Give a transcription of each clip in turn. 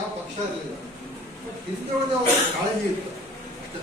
ಯಾವ ಪಕ್ಷ ಇರಲಿಲ್ಲ. ಹಿಂದುಳಿದ ಕಾಳಜಿ ಇತ್ತು. ಅಷ್ಟೇ.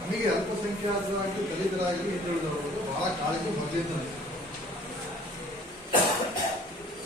ನಮಗೆ ಅಲ್ಪಸಂಖ್ಯಾತರಾಗಿ, ದಲಿತರಾಗಿ ಹಿಂದುಳಿದವರು ಬಹಳ ಕಾಳಜಿ ಮೊದಲಿಂದ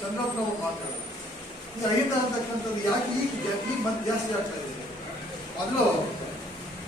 ಚಂದ್ರಪ್ಪನವರು ಮಾತಾಡೋದು. ಈ ಅಹಿಂದ ಅಂತಕ್ಕಂಥದ್ದು ಯಾಕೆ ಈಗ ಈಗ ಮತ್ತೆ ಜಾಸ್ತಿ ಆಗ್ತಾ ಇದೆ? ಮೊದಲು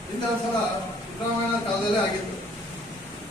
ಹಿಂದೆ ಸಲ ಸಿದ್ದರಾಮಯ್ಯ ಕಾಲದಲ್ಲೇ ಆಗಿತ್ತು.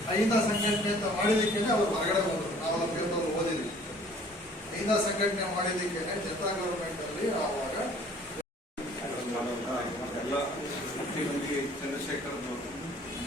ಅಹಿಂದ ಸಂಘಟನೆ ಅಂತ ಮಾಡಿದಕ್ಕೇನೆ ಅವರು ಹೊರಗಡೆ ಹೋದ್ರು. ನಾವೆಲ್ಲ ಪೇಪರ್ ಓದಿದ್ವಿ ಅಹಿಂದ ಸಂಘಟನೆ ಮಾಡಿದ್ದಕ್ಕೆ ಜನತಾ ಗೌರ್ಮೆಂಟ್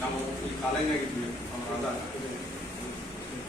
ನಾವು ಅವರಾದ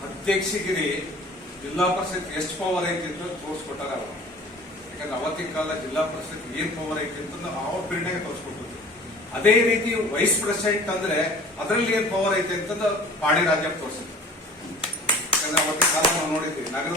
ಅಧ್ಯಕ್ಷಗಿರಿ ಜಿಲ್ಲಾ ಪರಿಷತ್ ಎಷ್ಟು ಪವರ್ ಐತಿ ಅಂತ ತೋರಿಸ್ಕೊಟ್ಟಾರ ಅವರು. ಯಾಕಂದ್ರೆ ಅವತ್ತಿನ ಕಾಲ ಜಿಲ್ಲಾ ಪರಿಷತ್ ಏನ್ ಪವರ್ ಐತಿ ಅಂತ ಅವ್ರ ಪೀರಿಯಡ್ನಾಗ ತೋರಿಸ್ಕೊಟ್ಟು ಅದೇ ರೀತಿ ವೈಸ್ ಪ್ರೆಸಿಡೆಂಟ್ ಅಂದ್ರೆ ಅದರಲ್ಲಿ ಏನ್ ಪವರ್ ಐತೆ ಅಂತಂದು ಪಾಡಿ ರಾಜ್ಯ ತೋರಿಸಿದ್ರು. ಯಾಕಂದ್ರೆ ಅವತ್ತಿನ ಕಾಲ ನಾವು ನೋಡಿದ್ವಿ. ನಗರ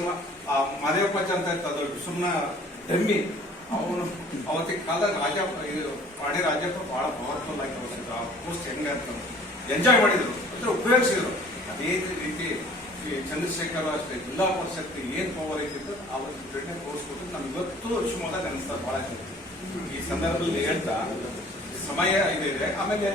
ಮಾದೇವಪ್ಪ ಅಂತ ಇತ್ತು, ಅದು ಸುಮ್ಮನೆ ಡೆಮ್ಮಿ ಅವನು ಅವತ್ತಿನ ಕಾಲ ರಾಜ, ಇದು ಪಾಡಿ ರಾಜಪ್ಪ ಬಹಳ ಪವರ್ಫುಲ್ ಆಗಿ ತೋರಿಸಿದ್ರು. ಆ ಪೋಸ್ಟ್ ಹೆಂಗೆ ಅಂತ ಎಂಜಾಯ್ ಮಾಡಿದ್ರು, ಅಂದ್ರೆ ಉಪಯೋಗಿಸಿದ್ರು. ಅದೇ ರೀತಿ ಈ ಚಂದ್ರಶೇಖರ್ ಅಷ್ಟೇ ಜಿಲ್ಲಾ ಶಕ್ತಿ ಏನ್ ಪವರ್ ಅಂತ ಅವತ್ತು ಘಟನೆ ತೋರಿಸ್ಬಿಟ್ಟು ನಮ್ಗೆ ಇವತ್ತು ಶಿವಮೊಗ್ಗ ಅನಿಸ್ತಾರೆ ಜನ ಈ ಸಂದರ್ಭದಲ್ಲಿ ಹೇಳ್ತಾ, ಸಮಯ ಇದೆ ಆಮೇಲೆ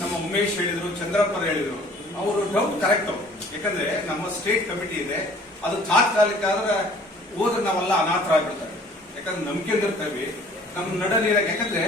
ನಮ್ಮ ಉಮೇಶ್ ಹೇಳಿದ್ರು, ಚಂದ್ರಪ್ಪ ಹೇಳಿದ್ರು. ಅವರು ಡೌಟ್ ಕರೆಕ್ಟ್ ಯಾಕಂದ್ರೆ ನಮ್ಮ ಸ್ಟೇಟ್ ಕಮಿಟಿ ಇದೆ. ಅದು ತಾತ್ಕಾಲಿಕ ಆದ್ರೆ ಹೋದ್ರೆ ನಾವೆಲ್ಲ ಅನಾಥರಾಗ್ಬಿಡ್ತಾರೆ ಯಾಕಂದ್ರೆ ನಂಬಿಕೆ ಇರ್ತವೆ ನಮ್ಮ ನಡನೆ ನೀರಾಗ ಯಾಕಂದ್ರೆ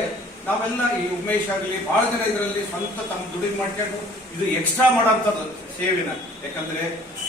ನಾವೆಲ್ಲ ಈ ಉಮೇಶ್ ಆಗಲಿ ಬಹಳ ಜನ ಇದರಲ್ಲಿ ಸ್ವಂತ ತಮ್ಮ ದುಡಿಮೆ ಮಾಡ್ಕೊಂಡು ಇದು ಎಕ್ಸ್ಟ್ರಾ ಮಾಡೋಂಥದ್ದು ಸೇವೆನ. ಯಾಕಂದ್ರೆ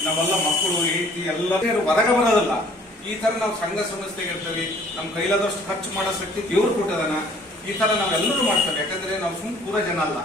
ನಾವೆಲ್ಲ ಮಕ್ಕಳು, ಹೆಂಡತಿ ಎಲ್ಲ ಹೊರಗೆ ಬರೋದಲ್ಲ. ಈ ತರ ನಾವು ಸಂಘ ಸಂಸ್ಥೆಗೆ ಇರ್ತೇವೆ. ನಮ್ಮ ಕೈಲಾದಷ್ಟು ಖರ್ಚು ಮಾಡೋ ಶಕ್ತಿ ದೇವ್ರು ಕೊಟ್ಟದನ. ಈ ತರ ನಾವೆಲ್ಲರೂ ಮಾಡ್ತೇವೆ. ಯಾಕಂದ್ರೆ ನಾವು ಸುಮ್ ಪೂರ ಜನ ಅಲ್ಲ.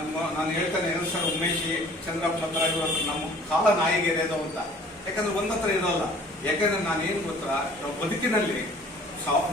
ನಮ್ಮ ನಾನು ಹೇಳ್ತಾನೆ, ಏನು ಸರ್ ಉಮೇಶ್ ಚಂದ್ರಪ್ಪ ಹತ್ರ ನಮ್ಮ ಕಾಲ ನಾಯಿಗೆ ಇರೋದು ಅಂತ. ಯಾಕಂದ್ರೆ ಒಂದತ್ರ ಇರೋಲ್ಲ. ಯಾಕಂದ್ರೆ ನಾನೇನು ಗೊತ್ತಾ, ನಾವು ಬದುಕಿನಲ್ಲಿ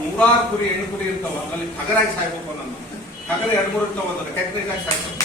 ನೂರಾರು ಕುರಿ ಹೆಣ್ಣು ಕುರಿ ಇರ್ತಾವ. ಅಲ್ಲಿ ಟಗರಾಗಿ ಸಾಯ್ಬೇಕು ನನ್ನ ಟಗರ ಎರಡು, ಮೂರು ಇರ್ತಾವ ಅಂದ್ರೆ ಟೆಕ್ನಿಕಾಗಿ ಸಾಯ್ಬೇಕು.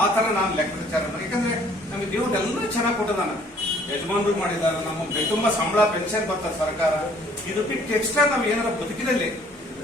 ಆ ತರ ನಾನು ಲೆಕ್ಕಾಚಾರ ಯಾಕಂದ್ರೆ ನಮಗೆ ದೇವ್ರು ಎಲ್ಲ ಚೆನ್ನಾಗಿ ಕೊಟ್ಟದಾನ. ಯಜಮಾನ್ರು ಮಾಡಿದಾರ, ನಮ್ಮ ತುಂಬ ಸಂಬಳ ಪೆನ್ಷನ್ ಬರ್ತದೆ ಸರ್ಕಾರ. ಇದು ಬಿಟ್ಟು ಎಕ್ಸ್ಟ್ರಾ ನಾವು ಏನಾರ ಬದುಕಿನಲ್ಲಿ.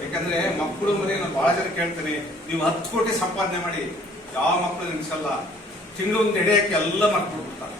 ಯಾಕಂದ್ರೆ ಮಕ್ಕಳು ಮನೆ ನಾನು ಬಹಳ ಜನ ಕೇಳ್ತೀನಿ, ನೀವು ಹತ್ತು ಕೋಟಿ ಸಂಪಾದನೆ ಮಾಡಿ, ಯಾವ ಮಕ್ಕಳು ನೆನೆಸಲ್ಲ. ತಿಂಗಳು ಒಂದು ಎಡೆಯಕ್ಕೆ ಎಲ್ಲ ಮಾಡ್ಕೊಟ್ಬಿಡ್ತಾರೆ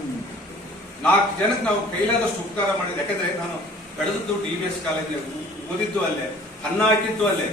ನಾಲ್ಕು ಜನಕ್ಕೆ ನಾವು ಕೈಲಾದಷ್ಟು ಉಪಕಾರ ಮಾಡಿದ್ವಿ ಯಾಕಂದ್ರೆ ನಾನು ಬೆಳೆದದ್ದು ಡಿ ಬಿ ಎಸ್ ಕಾಲೇಜಿನಲ್ಲಿ. ಓದಿದ್ದು ಅಲ್ಲೇ ಅನ್ನ ಹಾಕಿದ್ದು ಅಲ್ಲೇ.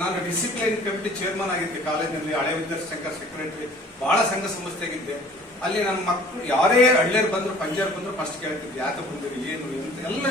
ನಾನು ಡಿಸಿಪ್ಲಿನ್ ಕಮಿಟಿ ಚೇರ್ಮನ್ ಆಗಿದ್ದೆ ಕಾಲೇಜಿನಲ್ಲಿ, ಹಳೆ ವಿದ್ಯಾರ್ಥಿ ಸಂಘ ಸೆಕ್ರೆಟರಿ ಬಹಳ ಸಂಘ ಸಂಸ್ಥೆಗಿದ್ದೆ ಅಲ್ಲಿ ನನ್ನ ಮಕ್ಕಳು ಯಾರೇ ಹಳ್ಳಿಯರು ಬಂದ್ರು ಪಂಜಾಬ್ ಬಂದ್ರು ಫಸ್ಟ್ ಕೇಳ್ತಿದ್ದೆ, ಯಾಕೆ ಬಂದಿರಿ, ಏನು ಅಂತ ಎಲ್ಲ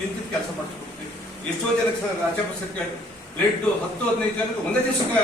ನಿಂತಿದ್ದ ಕೆಲಸ ಮಾಡಿಸ್ಕೊಡ್ತೀವಿ ಎಷ್ಟೋ ಜನಕ್ಕೆ ರಾಜ್ಯ ಪರಿಷತ್ ಬ್ಲಡ್ ಹತ್ತು, ಹದಿನೈದು ಜನಕ್ಕೆ ಒಂದೇ ದಿವಸಕ್ಕೆ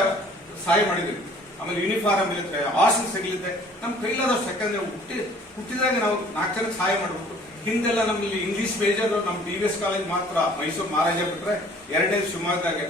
ಸಹಾಯ ಮಾಡಿದ್ವಿ ಆಮೇಲೆ ಯೂನಿಫಾರ್ಮ್ ಇರುತ್ತೆ ಹಾಸ್ಟೆಲ್ ಸಿಗಲಿದೆ ನಮ್ಮ ಕೈಲಾದಷ್ಟು ಯಾಕಂದ್ರೆ ಹುಟ್ಟಿ, ಹುಟ್ಟಿದಾಗ ನಾವು ನಾಲ್ಕು ಜನಕ್ಕೆ ಸಹಾಯ ಮಾಡಬೇಕು ಹಿಂದೆಲ್ಲ ನಮ್ಮಲ್ಲಿ ಇಂಗ್ಲಿಷ್ ಮೇಜರ್ ನಮ್ಮ ಡಿ ವಿ ಎಸ್ ಕಾಲೇಜ್ ಮಾತ್ರ ಮೈಸೂರು ಮಹಾರಾಜ ಬಿಟ್ರೆ ಎರಡನೇ ಶಿವಮೊಗ್ಗದಾಗೆ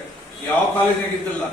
ಯಾವ ಕಾಲೇಜಾಗ ಇದ್ದಿಲ್ಲ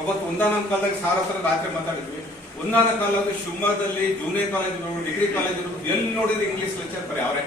ಅವತ್ತು ಒಂದಾನ ಕಾಲದಾಗ ಸಾರ್ ಹತ್ರ ರಾತ್ರಿ ಮಾತಾಡಿದ್ವಿ. ಒಂದಾನ ಕಾಲದಲ್ಲಿ ಶಿವಮೊಗ್ಗದಲ್ಲಿ ಜೂನಿಯರ್ ಕಾಲೇಜ್ ಡಿಗ್ರಿ ಕಾಲೇಜ್ ಎಲ್ಲಿ ನೋಡಿದ್ರೆ ಇಂಗ್ಲಿಷ್ ಲೆಕ್ಚರ್ ಬರೀ ಅವರೇ.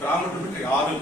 ಬ್ರಾಹ್ಮಣರು ಬಿಟ್ಟರೆ ಯಾರು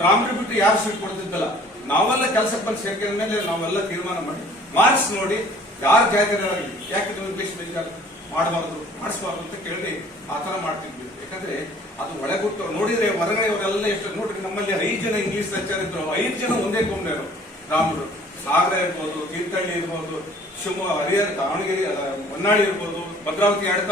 ಬ್ರಾಹ್ಮಣರು ಬಿಟ್ಟು ಯಾರು ಸೀಟ್ ಕೊಡ್ತಿದ್ದಲ್ಲ? ನಾವೆಲ್ಲ ಕೆಲಸಕ್ಕೆ ಬಂದು ಸೇರ್ಕೊಂಡ ಮೇಲೆ ನಾವೆಲ್ಲ ತೀರ್ಮಾನ ಮಾಡಿ ಮಾರ್ಕ್ಸ್ ನೋಡಿ, ಯಾರು ಜಾತಿರಾಗಲಿ ಯಾಕೆ ಇಂಗ್ಲಿಷ್ ಬೇಕಾದ್ರೆ ಮಾಡಬಾರ್ದು, ಮಾಡಿಸಬಾರ್ದು ಅಂತ ಕೇಳಿ ಆ ಥರ ಮಾಡ್ತಿದ್ವಿ. ಯಾಕಂದ್ರೆ ಅದು ಒಳಗುಟ್ಟು ನೋಡಿದ್ರೆ ಹೊರಗಡೆಯವರೆಲ್ಲ ಎಷ್ಟು ನೋಡ್ರಿ, ನಮ್ಮಲ್ಲಿ ಐದು ಜನ ಇಂಗ್ಲಿಷ್ ಲೆಕ್ಚರ್ ಇದ್ರು. ಐದು ಜನ ಒಂದೇ ಕೊಂಡರು ರಾಮರು ಸಾಗರ ಇರ್ಬೋದು, ತೀರ್ಥಹಳ್ಳಿ ಇರ್ಬೋದು, ಶಿವಮೊಗ್ಗ, ಹರಿಹರ, ದಾವಣಗೆರೆ ಹೊನ್ನಾಳಿ ಇರ್ಬೋದು, ಭದ್ರಾವತಿ, ಎರಡು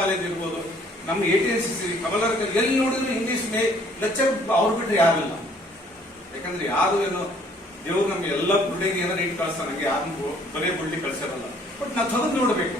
ಕಾಲೇಜ್ ಇರ್ಬೋದು. ನಮ್ಮ A T N C C ಕಮಲಾರ ಎಲ್ಲಿ ನೋಡಿದ್ರು ಇಂಗ್ಲಿಷ್ ಮೇ ಲೆಕ್ಚರ್ ಅವ್ರು ಬಿಟ್ಟರೆ ಯಾರಿಲ್ಲ ಯಾಕಂದ್ರೆ ಯಾರು ಏನು, ದೇವ್ರು ನಮ್ಗೆ ಎಲ್ಲ ಬುಳ್ಳಿಗೆ ಏನಾರು ಇಟ್ಟು ಕಳಿಸ್ತಾರೆ ನನಗೆ ಯಾರು ಬರೇ ಬುಳ್ಳಿ ಕಳ್ಸಿರಲ್ಲ ಬಟ್ ನಾವು ತಂದು ನೋಡ್ಬೇಕು.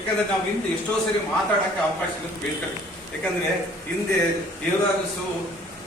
ಯಾಕಂದ್ರೆ ನಾವು ಹಿಂದೆ ಎಷ್ಟೋ ಸರಿ ಮಾತಾಡಕ್ಕೆ ಅವಕಾಶ ಬೇಕು ಯಾಕಂದ್ರೆ ಹಿಂದೆ ದೇವರಾಜಸು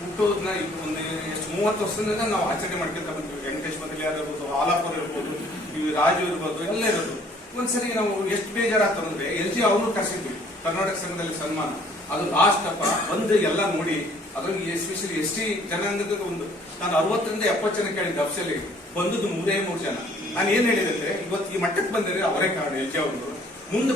ಹುಟ್ಟೋದನ್ನ ಒಂದು ಎಷ್ಟು ಮೂವತ್ತು ವರ್ಷದಿಂದ ನಾವು ಆಚರಣೆ ಮಾಡ್ಕೊಂತ ಬಂದ್ವಿ. ವೆಂಕಟೇಶ್ ಮದಲಿಯಾರ್ ಇರ್ಬೋದು ಆಲಾಪುರ ಇರ್ಬೋದು, ಈ ರಾಜು ಇರ್ಬೋದು, ಎಲ್ಲ ಇರೋದು. ಒಂದ್ಸರಿ ನಾವು ಎಷ್ಟು ಬೇಜಾರಾಗ್ತದಂದ್ರೆ ಎಲ್ ಜಿ ಅವ್ರನ್ನೂ ಕರ್ಸಿದ್ವಿ, ಕರ್ನಾಟಕ ಸಂಘದಲ್ಲಿ ಸನ್ಮಾನ. ಅದು ಲಾಸ್ಟ್ ಅಪ್ಪ ಬಂದು ಎಲ್ಲ ನೋಡಿ, ಅದ್ರಲ್ಲಿ ಎಸ್ಪೆಷಲಿ ಎಸ್ ಟಿ ಜನಾಂಗದ ಒಂದು. ನಾನು ಅರವತ್ತರಿಂದ ಎಪ್ಪತ್ತು ಜನ ಕೇಳಿದ್ದೆ ಅಫ್ಸಲ್ಲಿ ಬಂದದ್ದು ಮೂರೇ ಮೂರು ಜನ. ನಾನು ಏನ್ ಹೇಳಿದ್ರೆ ಇವತ್ತು ಈ ಮಟ್ಟಕ್ಕೆ ಬಂದರೆ ಅವರೇ ಕಾರಣ ಎಲ್ ಜಿ ಅವರು ಮುಂದೆ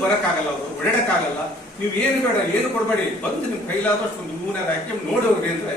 ಬರಕ್ಕಾಗಲ್ಲ ಅವರು, ಓಡಾಡಕ್ಕಾಗಲ್ಲ. ನೀವು ಏನು ಬೇಡ, ಏನು ಕೊಡಬೇಡಿ. ಬಂದು ನಿಮ್ ಕೈಲಾದಷ್ಟು ಒಂದು ಹೂವಿನ ಹಾಕಿ ನೋಡೋರಿ ಅಂದ್ರೆ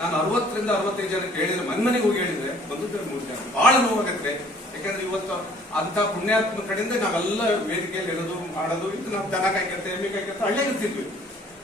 ನಾನು ಅರವತ್ತರಿಂದ ಅರವತ್ತೈದು ಜನಕ್ಕೆ ಕೇಳಿದ್ರೆ ಮನ್ ಮನೆಗೆ ಹೋಗಿ ಹೇಳಿದ್ರೆ ಬಂದು ಮೂರು ಜನ. ಬಹಳ ನೋವಾಗತ್ತೆ. ಯಾಕಂದ್ರೆ ಇವತ್ತು ಅಂತ ಪುಣ್ಯಾತ್ಮ ಕಡೆಯಿಂದ ನಾವೆಲ್ಲ ವೇದಿಕೆಯಲ್ಲಿ ಇರೋದು, ಮಾಡೋದು, ಇದು ನಾವು ದನ ಕಾಯ್ಕಂತ ಎಮ್ಮೆ ಕಾಯ್ಕಂತ ಹಳ್ಳಿ ಇರ್ತಿದ್ವಿ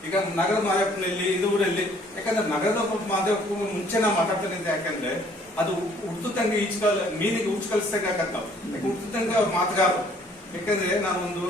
ಈಗ ನಗರ ಮಾದೇವಪ್ಪನಲ್ಲಿ ಇದು ಊರಲ್ಲಿ. ಯಾಕಂದ್ರೆ ನಗರದ ಮಾದೇವಪ್ಪ ಮುಂಚೆ ನಾವು ಮಾತಾಡ್ತಾನೆ ಯಾಕಂದ್ರೆ ಅದು ಹುಟ್ಟುತ್ತಂಗ ಈಚ್ಕಲ್ ಮೀನಿಗೆ ಉಚ್ಚ ಕಲಿಸ್ದಂಗೆ ಆಗತ್ತ ನಾವು. ತಂಗ ಅವ್ರ ಮಾತುಗಾರ ಯಾಕಂದ್ರೆ ನಾವೊಂದು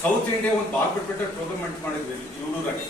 ಸೌತ್ ಇಂಡಿಯಾ ಒಂದು ಬಾರ್ಬಿಟ್ಬಿಟ್ಟು ಟೂರ್ನಮೆಂಟ್ ಮಾಡಿದ್ವಿ ಇವರೂರಾಗಿ.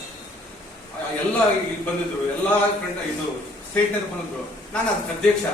ಎಲ್ಲ ಬಂದಿದ್ರು, ಎಲ್ಲ ಕಂಡ ಇದು ಸ್ಟೇಟ್ನಲ್ಲಿ ಬಂದಿದ್ರು. ನಾನು ಅದಕ್ಕೆ ಅಧ್ಯಕ್ಷ.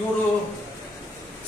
ಇವರು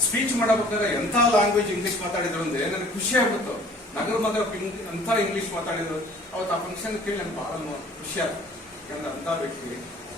ಸ್ಪೀಚ್ ಮಾಡಬೇಕಾದ್ರೆ ಎಂಥ ಲ್ಯಾಂಗ್ವೇಜ್ ಇಂಗ್ಲಿಷ್ ಮಾತಾಡಿದ್ರು ಅಂದ್ರೆ ನನಗೆ ಖುಷಿ ಆಗ್ಬಿಟ್ಟು ನಗರ ಮಗರ ಅಂಥ ಇಂಗ್ಲಿಷ್ ಮಾತಾಡಿದ್ರು. ಅವತ್ತು ಆ ಫಂಕ್ಷನ್ ಕೇಳಿ ನನಗೆ ಬಹಳ ಖುಷಿ ಆಗ್ತದೆ ಯಾಕಂದ್ರೆ ಅಂತ ವ್ಯಕ್ತಿ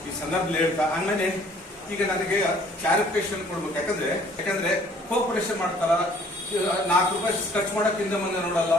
ಈ ಸಂದರ್ಭದಲ್ಲಿ ಹೇಳ್ತಾ ಆಮೇಲೆ ಈಗ ನನಗೆ ಕ್ಲಾರಿಫಿಕೇಶನ್ ಕೊಡ್ಬೇಕು. ಯಾಕಂದ್ರೆ ಯಾಕಂದ್ರೆ ಕೋಪರೇಷನ್ ಮಾಡ್ತಾರ? ನಾಲ್ಕು ರೂಪಾಯಿ ಖರ್ಚು ಮಾಡಕ್ ಹಿಂದೆ ಮುಂದೆ ನೋಡಲ್ಲ.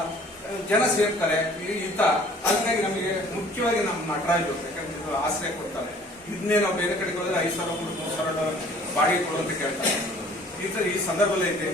ಜನ ಸೇರ್ತಾರೆ. ಇತ್ತ ಇಂತ ಹಾಗಾಗಿ ನಮಗೆ ಮುಖ್ಯವಾಗಿ ನಮ್ಮ ನಟರಾಜ್ ಯಾಕಂದ್ರೆ ಇದು ಆಶ್ರಯ ಕೊಡ್ತಾರೆ. ಇದನ್ನೇ ನಾವು ಬೇರೆ ಕಡೆ ಹೋದ್ರೆ ಐದು ಸಾವಿರ ಕೊಡು, ಮೂರು ಸಾವಿರ ಬಾಡಿಗೆ ಕೊಡು ಅಂತ ಕೇಳ್ತಾರೆ. ಈ ತರ ಈ ಸಂದರ್ಭದಲ್ಲಿ ಐತೆ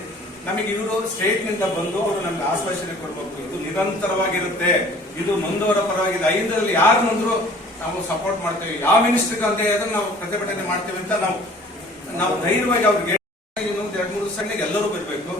ನಮಗೆ ಇವರು ಸ್ಟೇಟ್ನಿಂದ ಬಂದು ಅವರು ನಮ್ಗೆ ಆಶ್ವಾಸನೆ ಕೊಡ್ಬೇಕು. ಇದು ನಿರಂತರವಾಗಿರುತ್ತೆ. ಇದು ಮುಂದುವರ ಪರವಾಗಿದೆ ಐದರಲ್ಲಿ ಯಾರು ಬಂದ್ರು ನಾವು ಸಪೋರ್ಟ್ ಮಾಡ್ತೇವೆ. ಯಾವ ಮಿನಿಸ್ಟರ್ಗೆ ಅಂತ ಹೇಳಿದ್ರೆ ನಾವು ಪ್ರತಿಭಟನೆ ಮಾಡ್ತೇವೆ ಅಂತ ನಾವು ನಾವು ಧೈರ್ಯವಾಗಿ ಅವ್ರಿಗೆ ಎರಡು ಮೂರು ಸಣ್ಣಗೆ ಎಲ್ಲರೂ ಬರಬೇಕು.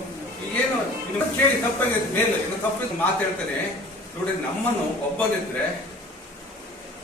ಏನು ಇನ್ನು ಕೇಳಿ ತಪ್ಪಾಗೈತೆ ಮೇಲೆ ಇನ್ನು ತಪ್ಪ ಮಾತು ಹೇಳ್ತಾನೆ ನೋಡಿ, ನಮ್ಮನ್ನು ಒಬ್ಬನಿದ್ರೆ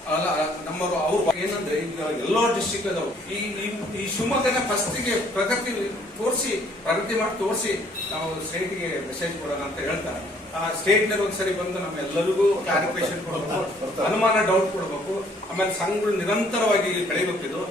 ಅಲ್ಲ, ನಮ್ಮವರು ಅವ್ರು ಏನಂದ್ರೆ, ಈಗ ಎಲ್ಲೋ ಡಿಸ್ಟಿಕ್ ಅದಾವ ಈ, ಈ- ಈ ಶಿವಮೊಗ್ಗನ ಫಸ್ಟಿಗೆ ಪ್ರಗತಿ ತೋರಿಸಿ, ಪ್ರಗತಿ ಮಾಡಿ ತೋರಿಸಿ, ನಾವು ಸ್ಟೇಟ್ಗೆ ಮೆಸೇಜ್ ಕೊಡೋಣ ಅಂತ ಹೇಳ್ತಾರೆ. ಆ ಸ್ಟೇಟ್ನಲ್ಲಿ ಸರಿ ಬಂದು ನಮ್ಮ ಎಲ್ಲರಿಗೂ ಕ್ಲಾರಿಫಿಕೇಶನ್ ಕೊಡಬೇಕು ಅನುಮಾನ ಡೌಟ್ ಕೊಡಬೇಕು. ಆಮೇಲೆ ಸಂಘಗಳು ನಿರಂತರವಾಗಿ ಬೆಳಿಬೇಕು ಇದು.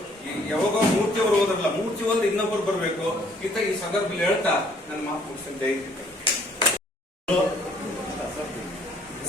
ಯಾವಾಗ ಮೂರ್ತಿ ಅವರು ಹೋದ್ರಲ್ಲ ಮೂರ್ತಿ ಹೋದ್ರೆ ಇನ್ನೊಬ್ಬರು ಬರಬೇಕು. ಇಂತ ಈ ಸಂದರ್ಭದಲ್ಲಿ ಹೇಳ್ತಾ ನನ್ನ ಮಾತು ಮುಗಿಸ್ತೇನೆ. ದಯವಿಟ್ಟು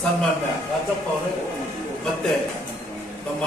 ಸನ್ಮಾನ್ಯ ರಾಜಪ್ಪ ಅವರೇ ಮತ್ತೆ ನಮ್ಮ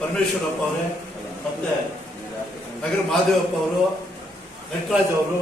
ಪರಮೇಶ್ವರಪ್ಪ ಅವರೇ ಮತ್ತೆ ನಗರ ಮಹಾದೇವಪ್ಪ ಅವರು ನಟರಾಜ್ ಅವರು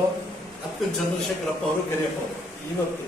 ಅತ್ಕನ್ ಚಂದ್ರಶೇಖರಪ್ಪ ಅವರು ಕೆರೆಯಪ್ಪ ಅವರು. ಇವತ್ತು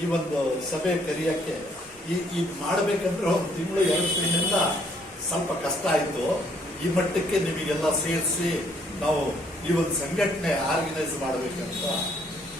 ಈ ಒಂದು ಸಭೆ ಕರೆಯಕ್ಕೆ ಈ ಈ ಮಾಡಬೇಕಂದ್ರೆ ಒಂದು ತಿಂಗಳು, ಎರಡು ತಿಂಗಳಿಂದ ಸ್ವಲ್ಪ ಕಷ್ಟ ಆಯಿತು. ಈ ಮಟ್ಟಕ್ಕೆ ನಿಮಗೆಲ್ಲ ಸೇರಿಸಿ ನಾವು ಈ ಒಂದು ಸಂಘಟನೆ ಆರ್ಗನೈಸ್ ಮಾಡಬೇಕಂತ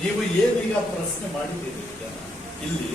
ನೀವು ಏನೀಗ ಪ್ರಶ್ನೆ ಮಾಡಿದ್ದೀರಿ ಈಗ, ಇಲ್ಲಿ,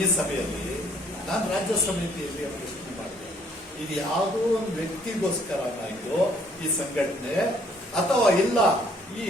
ಈ ಸಭೆಯಲ್ಲಿ, ನಾನು ರಾಜ್ಯ ಸಮಿತಿಯಲ್ಲಿ ಪ್ರಶ್ನೆ ಮಾಡಿದೆ. ಇದು ಯಾವುದೋ ಒಂದು ವ್ಯಕ್ತಿಗೋಸ್ಕರ ಆಗಿದೋ ಈ ಸಂಘಟನೆ ಅಥವಾ ಇಲ್ಲ, ಈ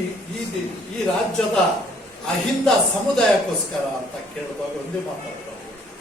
ಈ ರಾಜ್ಯದ ಅಹಿಂದ ಸಮುದಾಯಕ್ಕೋಸ್ಕರ ಅಂತ ಕೇಳಿದಾಗ ಒಂದೇ ಮಾತಾಡ್ತಾರೆ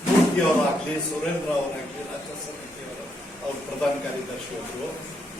ಮೂರ್ತಿಯವರಾಗ್ಲಿ ಸುರೇಂದ್ರ ಅವರಾಗ್ಲಿ ರಾಜ್ಯ ಸಮಿತಿಯವರು ಅವ್ರ ಪ್ರಧಾನ ಕಾರ್ಯದರ್ಶಿ ಒಬ್ರು,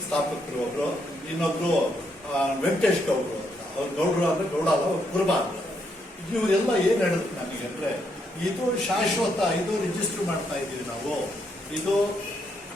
ಸ್ಥಾಪಕರು ಒಬ್ರು, ಇನ್ನೊಬ್ರು ವೆಂಕಟೇಶ್ ಗೌಡ್ರು ಅಂತ. ಅವ್ರ ಗೌಡ್ರು ಅಂದ್ರೆ ಗೌಡ ಅಲ್ಲ, ಅವ್ರು ಕುರುಬ ಅಂದ್ರೆ ಇವರೆಲ್ಲ ಏನ್ ಹೇಳುತ್ತೆ ನನಗೆ ಅಂದ್ರೆ, ಇದು ಶಾಶ್ವತ, ಇದು ರಿಜಿಸ್ಟರ್ ಮಾಡ್ತಾ ಇದೀವಿ ನಾವು. ಇದು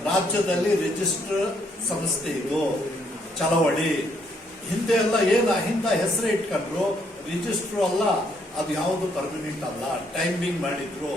ರಾಜ್ಯದಲ್ಲಿ ರಿಜಿಸ್ಟರ್ ಸಂಸ್ಥೆ ಇದು. ಚಳವಳಿ. ಹಿಂದೆ ಎಲ್ಲ ಏನು ಅಹಿಂದ ಹೆಸರು ಇಟ್ಕೊಂಡ್ರು ರಿಜಿಸ್ಟರ್ ಅಲ್ಲ ಅದು ಯಾವುದು ಪರ್ಮನೆಂಟ್ ಅಲ್ಲ. ಟೈಮಿಂಗ್ ಮಾಡಿದ್ರು.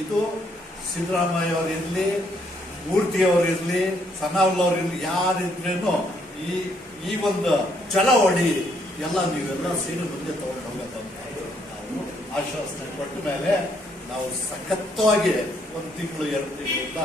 ಇದು ಸಿದ್ದರಾಮಯ್ಯ ಅವರಿರಲಿ ಮೂರ್ತಿ ಅವರಿರಲಿ ಯಾರಿದ್ರೇನು ಈ ಈ ಒಂದು ಚಳವಳಿ ಎಲ್ಲ ನೀವೆಲ್ಲ ಸೀರೆ ಮುಂದೆ ತಗೊಂಡು ಆಶ್ವಾಸನೆ ಕೊಟ್ಟ ಮೇಲೆ ನಾವು ಸಖತ್ತವಾಗಿ ಒಂದು ತಿಂಗಳು, ಎರಡು ತಿಂಗಳಿಂದ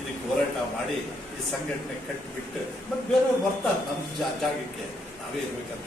ಇದಕ್ಕೆ ಹೋರಾಟ ಮಾಡಿ ಈ ಸಂಘಟನೆ ಕಟ್ಟಿಬಿಟ್ಟು ಮತ್ತೆ ಬೇರೆ ಬರ್ತಾರೆ ನಮ್ಮ ಜಾಗಕ್ಕೆ ನಾವೇ ಇರಬೇಕಂತ.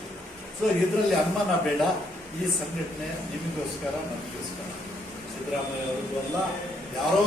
ಸೊ ಇದರಲ್ಲಿ ಅನುಮಾನ ಬೇಡ. ಈ ಸಂಘಟನೆ ನಿಮಗೋಸ್ಕರ, ನಮಗೋಸ್ಕರ. ಸಿದ್ದರಾಮಯ್ಯ ಅವ್ರಿಗೂ ಅಲ್ಲ, ಯಾರೋ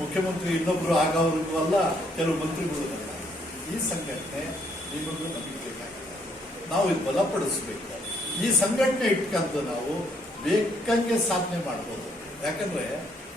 ಮುಖ್ಯಮಂತ್ರಿ ಇನ್ನೊಬ್ರು ಆಗೋವ್ರಿಗೂ ಅಲ್ಲ, ಕೆಲವು ಮಂತ್ರಿಗಳು ಅಲ್ಲ. ಈ ಸಂಘಟನೆ ನಿಮಗೂ ನಮಗೆ ಬೇಕಾಗಿದೆ. ನಾವು ಇದು ಬಲಪಡಿಸ್ಬೇಕು. ಈ ಸಂಘಟನೆ ಇಟ್ಕೊಂಡು ನಾವು ಬೇಕಂಗೆ ಸಾಧನೆ ಮಾಡ್ಬೋದು. ಯಾಕಂದ್ರೆ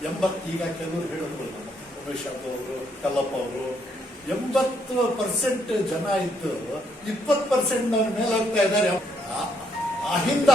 ಎಂಬತ್ ಈಗ ಕೆಲವರು ಹೇಳಿದ್ರು ನಮ್ಮ ಉಮೇಶ್ ಯಾದವ್ ಅವರು, ಕಲ್ಲಪ್ಪ ಅವರು, ಎಂಬತ್ತು ಪರ್ಸೆಂಟ್ ಜನ ಇತ್ತು ಇಪ್ಪತ್ತು ಪರ್ಸೆಂಟ್ ಅವ್ರ ಮೇಲೆ ಹೋಗ್ತಾ ಇದ್ದಾರೆ. ಅಹಿಂದ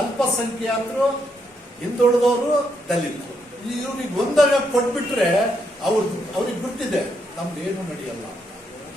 ಅಲ್ಪಸಂಖ್ಯಾತರು, ಹಿಂದುಳಿದವರು ದಲಿತರು. ಇವ್ರಿಗೆ ಒಂದಾಗ ಕೊಟ್ಬಿಟ್ರೆ ಅವ್ರದ್ದು ಅವ್ರಿಗೆ ಗೊತ್ತಿದೆ ನಮ್ದು ಏನು ನಡೆಯಲ್ಲ.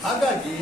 ಹಾಗಾಗಿ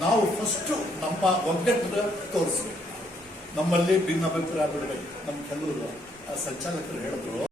ನಾವು ಫಸ್ಟ್ ನಮ್ಮ ಒಗ್ಗಟ್ಟು ತೋರಿಸ್ಬೇಕು. ನಮ್ಮಲ್ಲಿ ಭಿನ್ನಾಭಿಪ್ರಾಯ ಬಿಡಬೇಕು. ನಮ್ಮ ಕೆಲವರು ಸಂಚಾಲಕರು ಹೇಳಿದ್ರು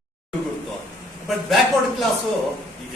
ಬಟ್ ಬ್ಯಾಕ್ವರ್ಡ್ ಕ್ಲಾಸು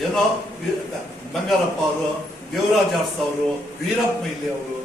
ಏನೋ ಬಂಗಾರಪ್ಪ ಅವರು, ದೇವರಾಜ್ ಅವರು, ವೀರಪ್ಪ ಮೈಲಿ ಅವರು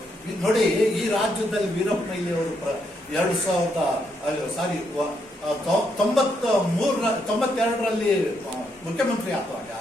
ನೋಡಿ ಈ ರಾಜ್ಯದಲ್ಲಿ ವೀರಪ್ಪ ಮೈಲಿ ಅವರು ಎರಡು ಸಾವಿರದ ಸಾರಿ ತೊಂಬತ್ತ ಮೂರರ ತೊಂಬತ್ತೆರಡರಲ್ಲಿ ಮುಖ್ಯಮಂತ್ರಿ ಆಗುವಾಗ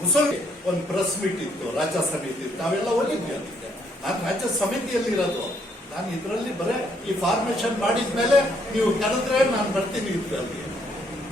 ಮುಸಲ್ಮಿ ಒಂದು ಪ್ರೆಸ್ ಮೀಟ್ ಇತ್ತು, ರಾಜ್ಯ ಸಮಿತಿ ಇತ್ತು ನಾವೆಲ್ಲ ಹೋಗಿದ್ವಿ ಅಂತಿದ್ದೆ ನಾನು ರಾಜ್ಯ ಸಮಿತಿಯಲ್ಲಿ ಇರೋದು, ನಾನು ಇದರಲ್ಲಿ ಬರೇ ಈ ಫಾರ್ಮೇಶನ್ ಮಾಡಿದ್ಮೇಲೆ ನೀವು ಕರೆದ್ರೆ ನಾನು ಬರ್ತೀನಿ ಇದರಲ್ಲಿ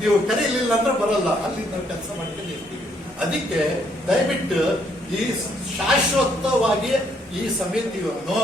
ನೀವು ಕರೀಲಿಲ್ಲ ಅಂದ್ರೆ ಬರಲ್ಲ ಅಲ್ಲಿ ನಾವು ಕೆಲಸ ಮಾಡ್ತೀನಿ ಅದಕ್ಕೆ ದಯವಿಟ್ಟು ಈ ಶಾಶ್ವತವಾಗಿ ಈ ಸಮಿತಿಯನ್ನು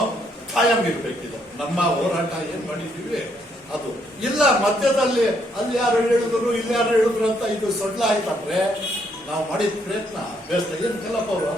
ಕಾಯಂ ಇರಬೇಕಿದೆ ನಮ್ಮ ಹೋರಾಟ ಏನ್ ಮಾಡಿದ್ದೀವಿ? ಅದು. ಇಲ್ಲ, ಮಧ್ಯದಲ್ಲಿ ಅಲ್ಲಿ ಯಾರು ಹೇಳಿದ್ರು, ಇಲ್ಲಿ ಯಾರು ಹೇಳಿದ್ರು ಅಂತ ಇದು ಸೊಡ್ಲ ಆಯ್ತಂದ್ರೆ ನಾವು ಮಾಡಿದ ಪ್ರಯತ್ನ ಬೇಸ್ಟ್ ಏನ್ ಕಲ್ಲಪ್ಪ ಅವರೇ?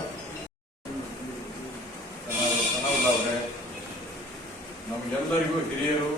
ನಮಗೆಲ್ಲರಿಗೂ ಹಿರಿಯರು,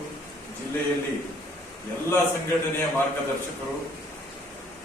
ಜಿಲ್ಲೆಯಲ್ಲಿ ಎಲ್ಲ ಸಂಘಟನೆಯ ಮಾರ್ಗದರ್ಶಕರು,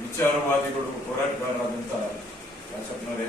ವಿಚಾರವಾದಿಗಳು ಹೋರಾಟಗಾರರಾದಂಥ ಶಾಸಕರೇ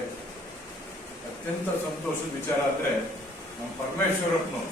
ಅತ್ಯಂತ ಸಂತೋಷದ ವಿಚಾರ ಅಂದ್ರೆ ನಮ್ಮ ಪರಮೇಶ್ವರಪ್ಪನು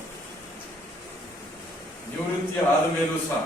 ನಿವೃತ್ತಿ ಆದ ಮೇಲೂ ಸಹ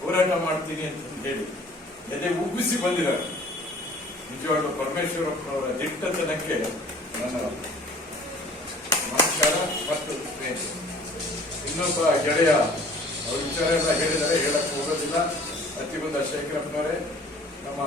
ಹೋರಾಟ ಮಾಡ್ತೀನಿ ಅಂತ ಹೇಳಿ ಎದೆ ಉಬ್ಬಿಸಿ ಬಂದಿದ್ದಾರೆ. ನಿಜವಾಗ್ಲೂ ಪರಮೇಶ್ವರಪ್ಪನವರ ದಿಟ್ಟತನಕ್ಕೆ ನನ್ನ ನಮಸ್ಕಾರ ಮತ್ತು ಇನ್ನೊಬ್ಬ ಗೆಳೆಯ, ಅವ್ರ ವಿಚಾರ ಎಲ್ಲ ಹೇಳಿದರೆ ಹೇಳಕ್ ಹೋಗೋದಿಲ್ಲ. ಅತ್ತಿಗುಂದ ಶೇಖರಪ್ಪನವರೇ, ನಮ್ಮ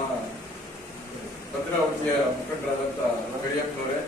ಭದ್ರಾವತಿಯ ಮುಖಂಡರಾದಂತ ಕರಿಯಪ್ಪನವರೇ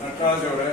ನಟರಾಜ್ ಅವರೇ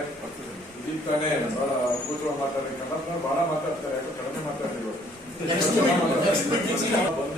ತಾನೇ ಬಹಳ ಅದ್ಭುತವಾಗಿ ಮಾತಾಡಿ ಕನ್ನಡ ಬಹಳ ಮಾತಾಡ್ತಾರೆ, ಯಾಕೋ ಕಡಿಮೆ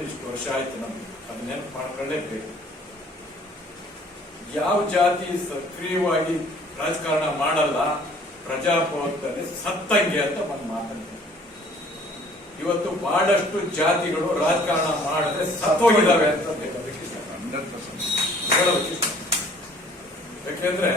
ಇಷ್ಟು ವರ್ಷ ಆಯ್ತು ನಮ್ಗೆ, ಅದು ನೆನಪು ಮಾಡ್ಕೊಳ್ಳೇಬೇಕು. ಯಾವ ಜಾತಿ ಸಕ್ರಿಯವಾಗಿ ರಾಜಕಾರಣ ಮಾಡಲ್ಲ, ಪ್ರಜಾಪ್ರಭುತ್ವದಲ್ಲಿ ಸತ್ತಂಗೆ ಅಂತ ಒಂದು ಮಾತಾಡ್ತಾರೆ. ಇವತ್ತು ಬಹಳಷ್ಟು ಜಾತಿಗಳು ರಾಜಕಾರಣ ಮಾಡದೆ ಸತ್ತೋಗಿದ್ದಾವೆ ಅಂತ ಹೇಳೋದಕ್ಕೆ. ಯಾಕೆಂದ್ರೆ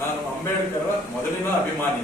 ನಾನು ಅಂಬೇಡ್ಕರ್ ಮೊದಲಿನ ಅಭಿಮಾನಿ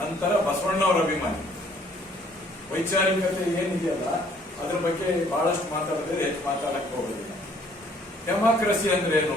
ನಂತರ ಬಸವಣ್ಣವರ ಅಭಿಮಾನಿ. ವೈಚಾರಿಕತೆ ಏನಿದೆಯಲ್ಲ, ಅದ್ರ ಬಗ್ಗೆ ಬಹಳಷ್ಟು ಮಾತಾಡಿದ್ರೆ ಹೆಚ್ಚು ಮಾತಾಡಕ್ ಹೋಗೋದಿಲ್ಲ. ಡೆಮಾಕ್ರಸಿ ಅಂದ್ರೆ ಏನು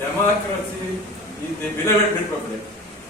democracy is the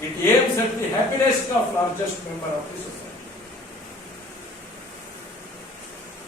it aims at the at of largest member of the society.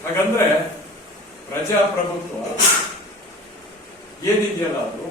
ಹಾಗಂದ್ರೆ ಪ್ರಜಾಪ್ರಭುತ್ವ ಏನಿದೆಯಲ್ಲ ಅದು?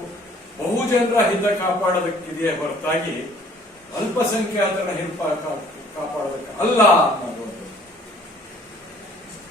ಬಹುಜನರ ಹಿತ ಕಾಪಾಡೋದಕ್ಕಿದೆಯೇ ಹೊರತಾಗಿ ಅಲ್ಪಸಂಖ್ಯಾತರ ಕಾ- ಕಾಪಾಡೋದಕ್ಕೆ ಅಲ್ಲ ಅನ್ನೋದು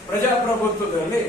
ಪ್ರಜಾಪ್ರಭುತ್ವದಲ್ಲಿ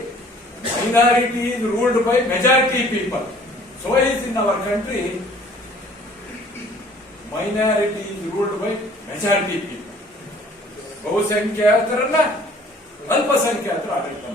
minority is ruled by majority people so is in our country minority is ruled by majority people ಬಹುಸಂಖ್ಯಾತರನ್ನ ಅಲ್ಪಸಂಖ್ಯಾತರ ಆಡಳಿತ.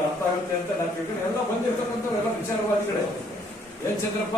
ಅರ್ಥ ಆಗುತ್ತೆ ಅಂತ ನಾನು ಎಲ್ಲ ಬಂದಿರ್ತಕ್ಕಂಥವ್ರೆಲ್ಲ ವಿಚಾರವಾದಿಗಳೇ. ಏನ್ ಚಂದ್ರಪ್ಪ?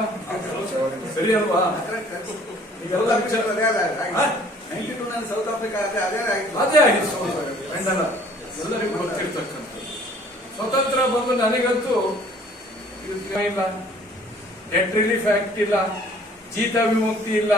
ಸರಿ ಅಲ್ವಾ? ಈಗೆಲ್ಲ ವಿಚಾರ ಹಾ? ಸೌತ್ ಆಫ್ರಿಕಾ ಅದೇ ಅದೇ ಆಗಿತ್ತು ಅದೇ ಆಗಿತ್ತು ಖಂಡನ ಎಲ್ಲರಿಗೂ ಗೊತ್ತಿರ್ತಕ್ಕಂಥ ಸ್ವತಂತ್ರ ಬಂದು ನನಗಂತೂ ಇಲ್ಲ. ಡೆಟ್ ರಿಲೀಫ್ ಆಕ್ಟ್ ಇಲ್ಲ. ಜೀತ ವಿಮುಕ್ತಿ ಇಲ್ಲ.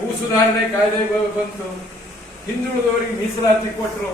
ಭೂ ಸುಧಾರಣೆ ಕಾಯ್ದೆ ಬಂತು. ಹಿಂದುಳಿದವರಿಗೆ ಮೀಸಲಾತಿ ಕೊಟ್ಟರು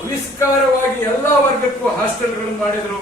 ಅವಿಷ್ಕಾರವಾಗಿ ಎಲ್ಲಾ ವರ್ಗಕ್ಕೂ ಹಾಸ್ಟೆಲ್ಗಳನ್ನು ಮಾಡಿದ್ರು.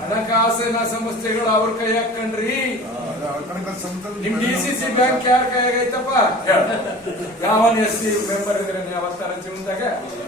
ಹಣಕಾಸಿನ ಸಮಸ್ಯೆಗಳು ಅವ್ರ ಕೈ ಹಾಕೊಂಡ್ರಿ ನಿಮ್ ಡಿ ಸಿ ಸಿ ಬ್ಯಾಂಕ್ ಯಾರ ಆಗೈತಪ್ಪ? ಯಾವನ್ ಎಸ್ ಸಿ ಮೆಂಬರ್ ಇದ್ರೆ ಯಾವತ್ತಾರ ಜೀವನದಾಗ?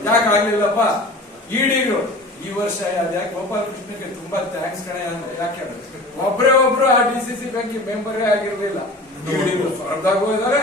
ಯಾಕೆ ಆಗ್ಲಿಲ್ಲಪ್ಪ? ಈಡಿಗಳು ಈ ವರ್ಷ ಯಾಕೆ ಗೋಪಾಲ ಕೃಷ್ಣಗೆ ತುಂಬಾ ಥ್ಯಾಂಕ್ಸ್ ಕಣೆ ಅಂದ್ರೆ ಯಾಕೆ ಒಬ್ರೇ ಒಬ್ರು ಆ ಡಿ ಸಿ ಸಿ ಬ್ಯಾಂಕ್ ಮೆಂಬರೇ ಆಗಿರ್ಲಿಲ್ಲ. ಈಡಿಗಳು ಸ್ವರ್ಗದಾಗೂ ಇದಾರೆ.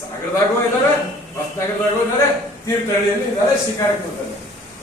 ಸಾಗರದಾಗೂ ಇದಾರೆ ಹೊಸನಗರದಾಗೂ ಇದ್ದಾರೆ ತೀರ್ಥಹಳ್ಳಿಯಲ್ಲಿ ಇದ್ದಾರೆ ಶಿಕಾರಿ ಇದ್ದಾರೆ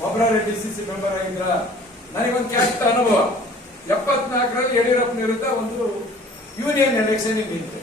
ಒಬ್ಬರ ಡಿ ಸಿ ಸಿ ಮೆಂಬರ್ ಆಗಿದ್ರ, ನನಗೊಂದು ಕೆಟ್ಟ ಅನುಭವ. ಎಪ್ಪತ್ನಾಲ್ಕರಲ್ಲಿ ಯಡಿಯೂರಪ್ಪನ ವಿರುದ್ಧ ಒಂದು ಯೂನಿಯನ್ ಎಲೆಕ್ಷನ್ ನಿಂತೆ.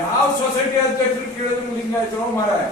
ಯಾವ ಸೊಸೈಟಿ ಅಧ್ಯಕ್ಷರು ಕೇಳಿದ್ರು ಲಿಂಗಾಯತರೋ ಮಾರಾಯ.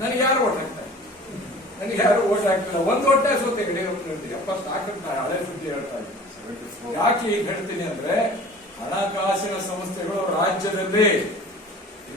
ನನಗೆ ಯಾರು ಓಟ್ ಹಾಕ್ತಾರೆ? ನನಗೆ ಯಾರು ಓಟ್ ಹಾಕ್ತಿಲ್ಲ ಒಂದು ಒಟ್ಟೆ ಸೋತೆ ಯಡಿಯೂರಪ್ಪನ ವಿರುದ್ಧ ಎಪ್ಪತ್ನಾಲ್ಕರ ಹಳೆ ಸುದ್ದಿ ಹೇಳ್ತಾ ಇದ್ದೀನಿ ಯಾಕೆ ಈಗ ಹೇಳ್ತೀನಿ ಅಂದ್ರೆ, ಹಣಕಾಸಿನ ಸಂಸ್ಥೆಗಳು ರಾಜ್ಯದಲ್ಲಿ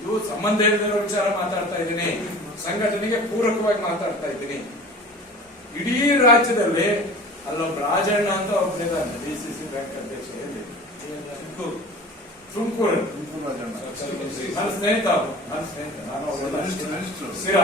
ಇದು ಸಂಬಂಧ ಇಲ್ಲದಿರೋ ವಿಚಾರ ಮಾತಾಡ್ತಾ ಇದ್ದೀನಿ. ಸಂಘಟನೆಗೆ ಪೂರಕವಾಗಿ ಮಾತಾಡ್ತಾ ಇದ್ದೀನಿ. ಇಡೀ ರಾಜ್ಯದಲ್ಲಿ ಅಲ್ಲೊಬ್ಬ ರಾಜಣ್ಣ ಅಂತ ಒಬ್ಬನಿದ್ದಾನೆ ಡಿ ಸಿ ಸಿ ಬ್ಯಾಂಕ್ ಅಧ್ಯಕ್ಷ ಎಲ್ಲಿ? ತುಮಕೂರು. ನನ್ನ ಸ್ನೇಹಿತ. ನನ್ನ ಸ್ನೇಹಿತ. ನಾನು. ಸಿರಾ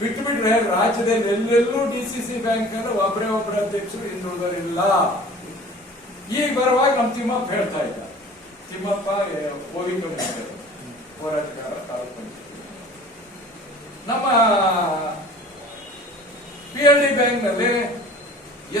ಬಿಟ್ಟು ಬಿಟ್ರೆ ರಾಜ್ಯದಲ್ಲಿ ಎಲ್ಲೆಲ್ಲೂ ಡಿ ಸಿ ಸಿ ಬ್ಯಾಂಕ್ ಅಂದ್ರೆ ಒಬ್ಬರೇ ಒಬ್ಬರ ಅಧ್ಯಕ್ಷರು ಹಿಂದುಳಿದವರಿಲ್ಲ ಈಗ ಬರುವಾಗ ನಮ್ಮ ತಿಮ್ಮಪ್ಪ ಹೇಳ್ತಾ ಇದ್ದ. ತಿಮ್ಮಪ್ಪ ಹೋಗಿ ಹೋರಾಟಗಾರ ತಾಲೂಕು. ನಮ್ಮ ಪಿ ಎಲ್ ಡಿ ಬ್ಯಾಂಕ್ನಲ್ಲಿ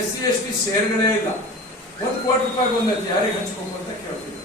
ಎಸ್ ಸಿ ಎಸ್ ಟಿ ಶೇರ್ಗಳೇ ಇಲ್ಲ. ಒಂದು ಕೋಟಿ ರೂಪಾಯಿ ಬಂದೈತಿ ಯಾರಿಗೆ ಹಂಚ್ಬೇಕು ಅಂತ ಕೇಳ್ತಿದ್ರು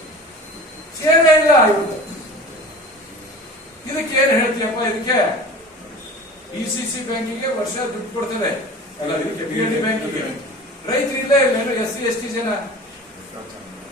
ಶೇರ್ಗಳೇ ಇಲ್ಲ ಇವ್ರದ್ದು ಇದಕ್ಕೆ ಏನ್ ಹೇಳ್ತೀಯಪ್ಪ ಇದಕ್ಕೆ ಇ ಸಿ ಸಿ ಬ್ಯಾಂಕಿಗೆ ವರ್ಷ ದುಡ್ಡು ಕೊಡ್ತಾರೆ. ಅಲ್ಲ ಇದಕ್ಕೆ ಪಿ ಎಲ್ ಡಿ ಬ್ಯಾಂಕಿಗೆ. ರೈತರು ಇಲ್ಲೇ ಇಲ್ಲ ಎಸ್ ಸಿ ಎಸ್ ಟಿ ಜನ.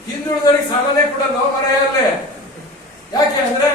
ಹಿಂದುಳಿದವರಿಗೆ ಸಾಲನೇ ಕೊಡಲ್ಲ ಮರೆಯಲ್ಲೇ ಯಾಕೆ ಅಂದ್ರೆ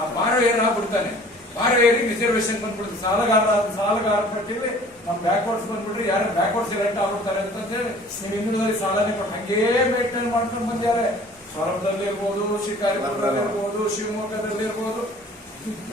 ಆ ಬಾರೋ ಹಾಕ್ಬಿಡ್ತಾನೆ ಬಾರೋ ಏರ್ ರಿಸರ್ವೇಶನ್ ಬಂದ್ಬಿಡುತ್ತೆ. ಸಾಲಗಾರ ಸಾಲಗಾರ ಪಟ್ಟಿಯಲ್ಲಿ ನಮ್ ಬ್ಯಾಕ್ವರ್ಡ್ಸ್ ಬಂದ್ಬಿಟ್ರೆ ಯಾರು ಬ್ಯಾಕ್ವರ್ಡ್ಸ್ ರೆಂಟ್ ಆಗ್ಬಿಡ್ತಾರೆ ಅಂತ ಹೇಳಿ ನೀವು ಹಿಂದುಳಿದವರಿಗೆ ಸಾಲನೇ ಕೊಟ್ಟು ಹಂಗೇ ಮೇಂಟೈನ್ ಮಾಡ್ಕೊಂಡು ಬಂದ್ಯಾರೆ. ಸೊರಬದಲ್ಲಿ ಇರ್ಬೋದು ಶಿಕಾರಿಪುರದಲ್ಲಿ ಇರ್ಬೋದು ಶಿವಮೊಗ್ಗದಲ್ಲಿ ಇರ್ಬೋದು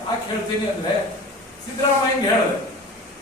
ಯಾಕೆ ಹೇಳ್ತೀನಿ ಅಂದ್ರೆ ಸಿದ್ದರಾಮಯ್ಯ ಹೇಳಿದೆ.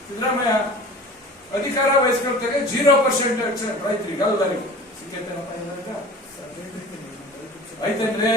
ಸಿದ್ದರಾಮಯ್ಯ ಅಧಿಕಾರ ವಹಿಸ್ಕೊಳ್ತಾರೆ ಜೀರೋ ಪರ್ಸೆಂಟ್ ರೈತರಿಗೆ ಎಲ್ಲರಿಗೂ ಸಿಕ್ಕೇತೇನಪ್ಪ ಐತೇನ್ರಿ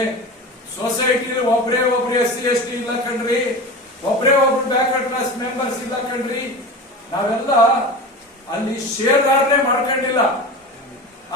ಸೊಸೈಟಿಲಿ ಒಬ್ರೇ ಒಬ್ರು ಎಸ್ ಸಿ ಎಸ್ ಟಿ ಇಲ್ಲ ಕಣ್ರಿ, ಒಬ್ರೇ ಒಬ್ರು ಬ್ಯಾಕ್ವರ್ಡ್ ಕ್ಲಾಸ್ ಮೆಂಬರ್ಸ್ ಇಲ್ಲ ಕಣ್ರಿ, ನಾವೆಲ್ಲ ಅಲ್ಲಿ ಶೇರ್ದಾರನೇ ಮಾಡ್ಕೊಂಡಿಲ್ಲ.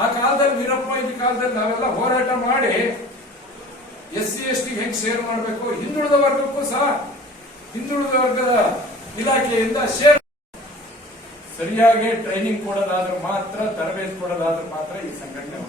ಆ ಕಾಲದಲ್ಲಿ ವೀರಪ್ಪ ಇದ್ದ ಕಾಲದಲ್ಲಿ ನಾವೆಲ್ಲ ಹೋರಾಟ ಮಾಡಿ ಎಸ್ ಸಿ ಎಸ್ ಟಿ ಹೆಂಗ್ ಶೇರ್ ಮಾಡಬೇಕು? ಹಿಂದುಳಿದ ವರ್ಗಕ್ಕೂ ಸಹ, ಹಿಂದುಳಿದ ವರ್ಗದ ಇಲಾಖೆಯಿಂದ ಶೇರ್ ಸರಿಯಾಗಿ ಟ್ರೈನಿಂಗ್ ಕೊಡೋದಾದ್ರೆ ಮಾತ್ರ, ತರಬೇತಿ ಕೊಡೋದಾದ್ರೆ ಮಾತ್ರ ಈ ಸಂಘಟನೆ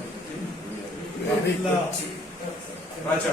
ರಾಜ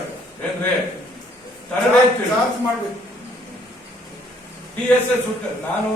ಏನ್ರಿ? ತರಬೇತಿ ಮಾಡ್ಬೇಕು. ಎಸ್ ಎಸ್ ನಾನು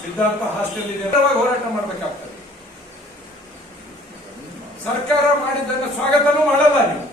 ಸಿದ್ಧಾರ್ಥ ಹಾಸ್ಟೆಲ್ ಇದೆ. ಹೋರಾಟ ಮಾಡ್ಬೇಕಾಗ್ತದೆ. ಸರ್ಕಾರ ಮಾಡಿದ್ದನ್ನ ಸ್ವಾಗತನೂ ಮಾಡಲ್ಲ ನೀವು.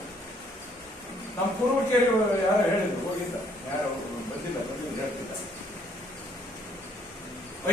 ನಮ್ಮ ಪೂರ್ವಕೇರಿ ಯಾರು ಹೇಳಿದ್ರು ಹೋಗಿದ್ದ. ಯಾರು ಬಂದಿಲ್ಲ ಬಂದಿಲ್ಲ ಹೇಳ್ತಿದ್ದ.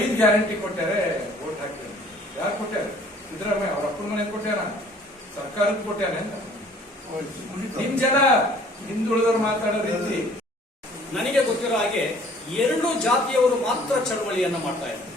ಐದು ಗ್ಯಾರಂಟಿ ಕೊಟ್ಟಾರೆ ವೋಟ್ ಹಾಕ್ತಾರೆ ಯಾರು ಕೊಟ್ಟಾರೆ ಸಿದ್ದರಾಮಯ್ಯ ಅವ್ರ ಅಪ್ಪನ ಮನೆ ಕೊಟ್ಟಾನ ಸರ್ಕಾರಕ್ಕೆ ಕೊಟ್ಟಾನೆ ಅಂತ ನಿಮ್ ಜನ ಹಿಂದುಳಿದವರು ಮಾತಾಡೋ ರೀತಿ. ನನಗೆ ಗೊತ್ತಿರೋ ಹಾಗೆ ಎರಡು ಜಾತಿಯವರು ಮಾತ್ರ ಚಳವಳಿಯನ್ನ ಮಾಡ್ತಾ ಇದ್ದಾರೆ.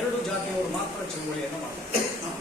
ಎರಡು ಜಾತಿಯವರು ಮಾತ್ರ ಚಳವಳಿಯನ್ನ ಮಾಡ್ತಾ ಇದ್ದಾರೆ.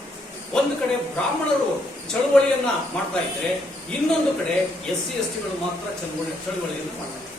ಒಂದು ಕಡೆ ಬ್ರಾಹ್ಮಣರು ಚಳವಳಿಯನ್ನ ಮಾಡ್ತಾ ಇದ್ರೆ, ಇನ್ನೊಂದು ಕಡೆ ಎಸ್ ಸಿ ಎಸ್ ಟಿಗಳು ಮಾತ್ರ ಚಳವಳಿ, ಚಳುವಳಿಯನ್ನು ಮಾಡ್ತಾ ಇದ್ದಾರೆ.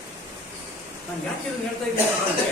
ನಾನು ಯಾಕೆ ಇದನ್ನು ಹೇಳ್ತಾ ಇದ್ದೀನಿ ಅಂದ್ರೆ,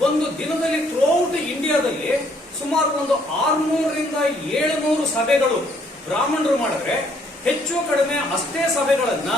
ಒಂದು ದಿನದಲ್ಲಿ ಥ್ರೂಔಟ್ ಇಂಡಿಯಾದಲ್ಲಿ ಸುಮಾರು ಒಂದು ಆರ್ನೂರರಿಂದ ಏಳುನೂರು ಸಭೆಗಳು ಬ್ರಾಹ್ಮಣರು ಮಾಡಿದ್ರೆ ಹೆಚ್ಚು ಕಡಿಮೆ ಅಷ್ಟೇ ಸಭೆಗಳನ್ನ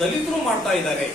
ದಲಿತರು ಮಾಡ್ತಾ ಇದ್ದಾರೆ.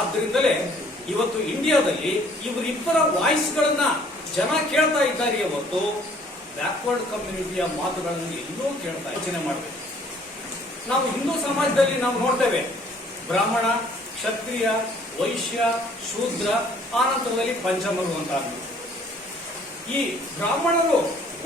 ಆದ್ರಿಂದಲೇ ಇವತ್ತು ಇಂಡಿಯಾದಲ್ಲಿ ಇವರಿಬ್ಬರ ವಾಯ್ಸ್ಗಳನ್ನ ಜನ ಕೇಳ್ತಾ ಇದ್ದಾರೆ ಹೊರತು ಬ್ಯಾಕ್ವರ್ಡ್ ಕಮ್ಯುನಿಟಿಯ ಮಾತುಗಳನ್ನು ಇನ್ನೂ ಕೇಳ್ತಾ ಯೋಚನೆ ಮಾಡಬೇಕು. ನಾವು ಹಿಂದೂ ಸಮಾಜದಲ್ಲಿ ನಾವು ನೋಡ್ತೇವೆ, ಬ್ರಾಹ್ಮಣ, ಕ್ಷತ್ರಿಯ, ವೈಶ್ಯ, ಶೂದ್ರ, ಆನಂತರದಲ್ಲಿ ಪಂಚಮರು ಅಂತ ಈ ಬ್ರಾಹ್ಮಣರು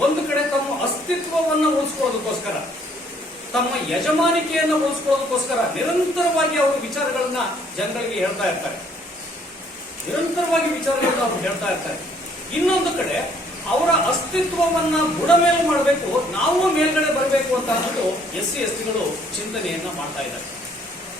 ಒಂದು ಕಡೆ ತಮ್ಮ ಅಸ್ತಿತ್ವವನ್ನು ಉಳಿಸ್ಕೊಳ್ಳೋದಕ್ಕೋಸ್ಕರ ತಮ್ಮ ಯಜಮಾನಿಕೆಯನ್ನು ಉಳಿಸ್ಕೊಳ್ಳೋದಕ್ಕೋಸ್ಕರ ನಿರಂತರವಾಗಿ ಅವರು ವಿಚಾರಗಳನ್ನ ಜನಗಳಿಗೆ ಹೇಳ್ತಾ ಇರ್ತಾರೆ. ನಿರಂತರವಾಗಿ ವಿಚಾರಗಳನ್ನ ಅವರು ಹೇಳ್ತಾ ಇರ್ತಾರೆ. ಇನ್ನೊಂದು ಕಡೆ ಅವರ ಅಸ್ತಿತ್ವವನ್ನ ಬುಡಮೇಲು ಮಾಡಬೇಕು, ನಾವು ಮೇಲ್ಗಡೆ ಬರಬೇಕು ಅಂತ ಅನ್ನೋದು ಎಸ್ ಸಿ ಎಸ್ ಟಿಗಳು ಚಿಂತನೆಯನ್ನ ಮಾಡ್ತಾ ಇದ್ದಾರೆ.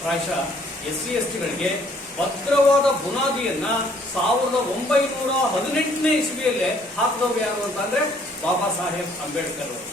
ಪ್ರಾಯಶಃ ಎಸ್ ಸಿ ಎಸ್ ಟಿಗಳಿಗೆ ಭದ್ರವಾದ ಬುನಾದಿಯನ್ನ ಸಾವಿರದ ಒಂಬೈನೂರ ಹದಿನೆಂಟನೇ ಇಸ್ವಿಯಲ್ಲೇ ಹಾಕಿದವರು ಯಾರು ಅಂತಂದ್ರೆ ಬಾಬಾ ಸಾಹೇಬ್ ಅಂಬೇಡ್ಕರ್ ಅವರು.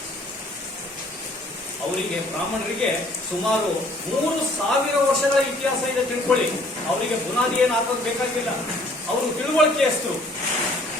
ಅವರಿಗೆ ಬ್ರಾಹ್ಮಣರಿಗೆ ಸುಮಾರು ಮೂರು ಸಾವಿರ ವರ್ಷಗಳ ಇತಿಹಾಸ ಇದೆ, ತಿಳ್ಕೊಳ್ಳಿ. ಅವರಿಗೆ ಬುನಾದಿ ಏನು ಹಾಕೋದು ಬೇಕಾಗಿಲ್ಲ. ಅವರು ತಿಳುವಳಿಕೆಯಷ್ಟು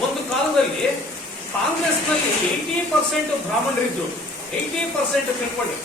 ಒಂದು ಕಾಲದಲ್ಲಿ ಕಾಂಗ್ರೆಸ್ನಲ್ಲಿ ಏಯ್ಟಿ ಪರ್ಸೆಂಟ್ ಬ್ರಾಹ್ಮಣರಿದ್ರು. ಏಯ್ಟಿ ಪರ್ಸೆಂಟ್ ತಿಳ್ಕೊಳ್ಳಿ.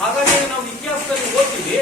ಹಾಗಾಗಿ ನಾವು ಇತಿಹಾಸದಲ್ಲಿ ಓದ್ತೀವಿ,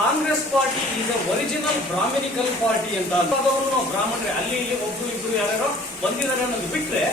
ಕಾಂಗ್ರೆಸ್ ಪಾರ್ಟಿ ಈಗ ಒರಿಜಿನಲ್ ಬ್ರಾಹ್ಮಣಿಕಲ್ ಪಾರ್ಟಿ ಅಂತ. ಅದವರು ನಾವು ಬ್ರಾಹ್ಮಣರೇ. ಅಲ್ಲಿ ಇಲ್ಲಿ ಒಬ್ರು ಇಬ್ರು ಯಾರ್ಯಾರೋ ಬಂದಿದ್ದಾರೆ ಅನ್ನೋದು ಬಿಟ್ರೆ,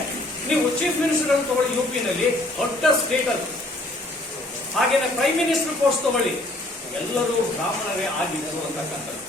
ನೀವು ಚೀಫ್ ಮಿನಿಸ್ಟರ್ ತಗೊಳ್ಳಿ ಯು ನಲ್ಲಿ, ದೊಡ್ಡ ಸ್ಟೇಟ್ ಅದು ಹಾಗೇನೆ ಪ್ರೈಮ್ ಮಿನಿಸ್ಟರ್ ಕೋರ್ಸ್ ತಗೊಳ್ಳಿ. ಎಲ್ಲರೂ ಬ್ರಾಹ್ಮಣರೇ ಆಗಿದ್ದರು ಅಂತಕ್ಕಂಥದ್ದು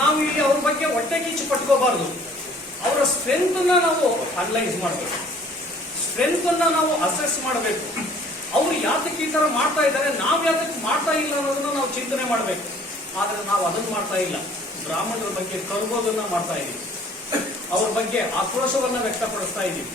ನಾವು ಇಲ್ಲಿ ಅವ್ರ ಬಗ್ಗೆ ಹೊಟ್ಟೆ ಕಿಚ್ಚು ಪಟ್ಕೋಬಾರ್ದು. ಅವರ ಸ್ಟ್ರೆಂತ್ ನಾವು ಅನಲೈಸ್ ಮಾಡಬೇಕು. ಸ್ಟ್ರೆಂತ್ ಅನ್ನ ನಾವು ಅಸೆಸ್ ಮಾಡಬೇಕು. ಅವ್ರು ಯಾತಕ್ಕೆ ಈ ತರ ಮಾಡ್ತಾ ಇದ್ದಾರೆ, ನಾವು ಯಾತಕ್ಕೆ ಮಾಡ್ತಾ ಇಲ್ಲ ಅನ್ನೋದನ್ನ ನಾವು ಚಿಂತನೆ ಮಾಡಬೇಕು. ಆದ್ರೆ ನಾವು ಅದನ್ನ ಮಾಡ್ತಾ ಇಲ್ಲ. ಬ್ರಾಹ್ಮಣರ ಬಗ್ಗೆ ಕರ್ಬೋದನ್ನ ಮಾಡ್ತಾ ಇದ್ದೀವಿ ಅವ್ರ ಬಗ್ಗೆ ಆಕ್ರೋಶವನ್ನ ವ್ಯಕ್ತಪಡಿಸ್ತಾ ಇದ್ದೀವಿ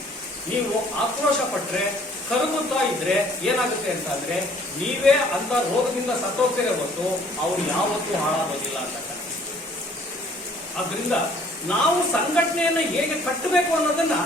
ನೀವು ಆಕ್ರೋಶ ಪಟ್ರೆ ಕರಗುತ್ತಾ ಇದ್ರೆ ಏನಾಗುತ್ತೆ ಅಂತ ಅಂದ್ರೆ, ನೀವೇ ಅಂತ ರೋಗದಿಂದ ಸತ್ತೋಗ್ತೀರ ಹೊತ್ತು ಅವ್ರು ಯಾವತ್ತೂ ಹಾಳಾಗೋದಿಲ್ಲ ಅಂತ ಆದ್ರಿಂದ ನಾವು ಸಂಘಟನೆಯನ್ನ ಹೇಗೆ ಕಟ್ಟಬೇಕು ಅನ್ನೋದನ್ನ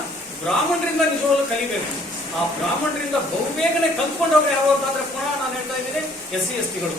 ಬ್ರಾಹ್ಮಣರಿಂದ ನಿಜವಾಗ್ಲೂ ಕಲಿಬೇಕು. ಆ ಬ್ರಾಹ್ಮಣರಿಂದ ಬಹುಬೇಗನೆ ಕಲ್ತ್ಕೊಂಡವ್ರು ಯಾವ ಅಂತಂದ್ರೆ ಪುನಃ ನಾನು ಹೇಳ್ತಾ ಇದ್ದೀನಿ, ಎಸ್ ಸಿ ಎಸ್ ಟಿಗಳು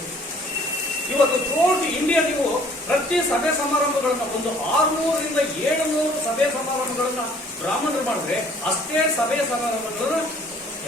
ಇವತ್ತು ಥ್ರೂಔಟ್ ಇಂಡಿಯಾ ನೀವು ಪ್ರತಿ ಸಭೆ ಸಮಾರಂಭಗಳನ್ನ ಒಂದು ಆರುನೂರಿಂದ ಏಳುನೂರು ಸಭೆ ಸಮಾರಂಭಗಳನ್ನ ಬ್ರಾಹ್ಮಣರು ಮಾಡಿದ್ರೆ ಅಷ್ಟೇ ಸಭೆ ಸಮಾರಂಭಗಳನ್ನ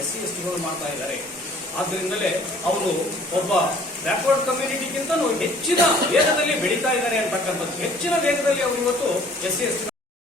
ಎಸ್ ಸಿ ಎಸ್ ಟಿಗಳು ಮಾಡ್ತಾ ಇದ್ದಾರೆ. ಆದ್ರಿಂದಲೇ ಅವರು ಒಬ್ಬ ಬ್ಯಾಕ್ವರ್ಡ್ ಕಮ್ಯುನಿಟಿಗಿಂತಲೂ ಹೆಚ್ಚಿನ ವೇಗದಲ್ಲಿ ಬೆಳೀತಾ ಇದ್ದಾರೆ ಅಂತಕ್ಕಂಥದ್ದು. ಹೆಚ್ಚಿನ ವೇಗದಲ್ಲಿ ಅವರು ಇವತ್ತು ಎಸ್ ಸಿ ಎಸ್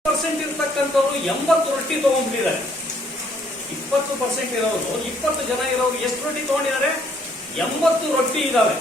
ಪರ್ಸೆಂಟ್ ಇರ್ತಕ್ಕಂಥವ್ರು ಎಂಬತ್ತು ರೊಟ್ಟಿ ತಗೊಂಡಿದ್ದಾರೆ ಇಪ್ಪತ್ತು ಪರ್ಸೆಂಟ್ ಇರೋರು, ಇಪ್ಪತ್ತು ಜನ ಇರೋರು ಎಷ್ಟು ರೊಟ್ಟಿ ತಗೊಂಡಿದ್ದಾರೆ? ಎಂಬತ್ತು ರೊಟ್ಟಿ ಇದಾವೆ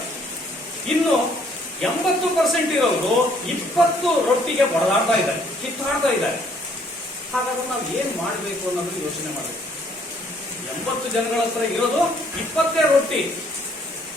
ಇನ್ನು ಎಂಬತ್ತು ಪರ್ಸೆಂಟ್ ಇರೋರು ಇಪ್ಪತ್ತು ರೊಟ್ಟಿಗೆ ಬಡದಾಡ್ತಾ ಇದ್ದಾರೆ, ಕಿತ್ತಾಡ್ತಾ ಇದ್ದಾರೆ. ಹಾಗಾದ್ರೆ ನಾವು ಏನ್ ಮಾಡಬೇಕು ಅನ್ನೋದನ್ನ ಯೋಚನೆ ಮಾಡಬೇಕು. ಎಂಬತ್ತು ಜನಗಳ ಹತ್ರ ಇರೋದು ಇಪ್ಪತ್ತೇ ರೊಟ್ಟಿ.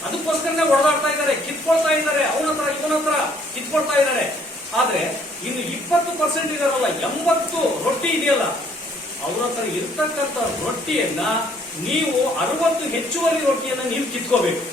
ಅದಕ್ಕೋಸ್ಕರನೇ ಹೊಡೆದಾಡ್ತಾ ಇದ್ದಾರೆ, ಕಿತ್ಕೊಳ್ತಾ ಇದ್ದಾರೆ, ಅವನ ಹತ್ರ, ಇವನ ಹತ್ರ ಕಿತ್ಕೊಳ್ತಾ ಇದ್ದಾರೆ. ಆದ್ರೆ ಇನ್ನು ಇಪ್ಪತ್ತು ಪರ್ಸೆಂಟ್ ಇದಾರಲ್ಲ, ಎಂಬತ್ತು ರೊಟ್ಟಿ ಇದೆಯಲ್ಲ, ಅವ್ರ ಹತ್ರ ಇರ್ತಕ್ಕಂಥ ರೊಟ್ಟಿಯನ್ನ ನೀವು ಅರವತ್ತು ಹೆಚ್ಚುವರಿ ರೊಟ್ಟಿಯನ್ನ ನೀವು ಕಿತ್ಕೋಬೇಕು.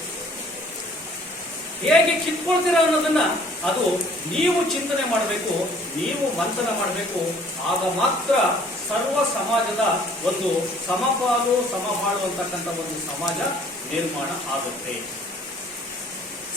ಹೇಗೆ ಕಿತ್ಕೊಳ್ತೀರಾ ಅನ್ನೋದನ್ನ ಅದು ನೀವು ಚಿಂತನೆ ಮಾಡಬೇಕು, ನೀವು ಮಂಥನ ಮಾಡಬೇಕು. ಆಗ ಮಾತ್ರ ಸರ್ವ ಸಮಾಜದ ಒಂದು ಸಮಪಾಲು ಸಮಪಾಲು ಅಂತಕ್ಕಂಥ ಒಂದು ಸಮಾಜ ನಿರ್ಮಾಣ ಆಗುತ್ತೆ.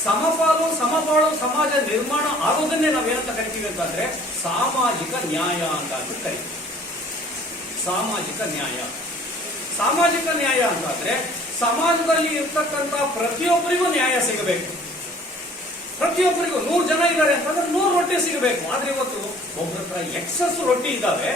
ಸಮಪಾಲು ಸಮಪಾಲು ಸಮಾಜ ನಿರ್ಮಾಣ ಆಗೋದನ್ನೇ ನಾವೇನಂತ ಕರಿತೀವಿ ಅಂತಂದ್ರೆ ಸಾಮಾಜಿಕ ನ್ಯಾಯ ಅಂತ ಕರಿತೀವಿ. ಸಾಮಾಜಿಕ ನ್ಯಾಯ. ಸಾಮಾಜಿಕ ನ್ಯಾಯ ಅಂತಂದ್ರೆ ಸಮಾಜದಲ್ಲಿ ಇರ್ತಕ್ಕಂಥ ಪ್ರತಿಯೊಬ್ಬರಿಗೂ ನ್ಯಾಯ ಸಿಗಬೇಕು. ಪ್ರತಿಯೊಬ್ಬರಿಗೂ ನೂರು ಜನ ಇದ್ದಾರೆ ಅಂತಂದ್ರೆ ನೂರು ರೊಟ್ಟಿ ಸಿಗಬೇಕು. ಆದ್ರೆ ಇವತ್ತು ಒಬ್ಬರ ಹತ್ರ ಎಕ್ಸಸ್ ರೊಟ್ಟಿ ಇದ್ದಾವೆ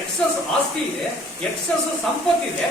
ಎಕ್ಸಸ್ ಆಸ್ತಿ ಇದೆ ಎಕ್ಸಸ್ ಸಂಪತ್ತಿದೆ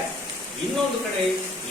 ಇನ್ನೊಂದು ಕಡೆ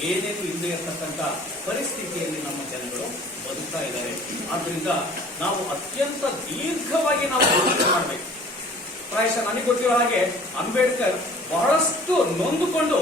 ಏನೇನು ಇಲ್ಲದೆ ಇರತಕ್ಕಂತ ಪರಿಸ್ಥಿತಿಯಲ್ಲಿ ನಮ್ಮ ಜನಗಳು ಬದುಕ್ತಾ ಇದ್ದಾರೆ. ಆದ್ರಿಂದ ನಾವು ಅತ್ಯಂತ ದೀರ್ಘವಾಗಿ ನಾವು ಯೋಚನೆ ಮಾಡಬೇಕು. ಪ್ರಾಯಶಃ ನನಗೆ ಗೊತ್ತಿರೋ ಹಾಗೆ ಅಂಬೇಡ್ಕರ್ ಬಹಳಷ್ಟು ನೊಂದುಕೊಂಡು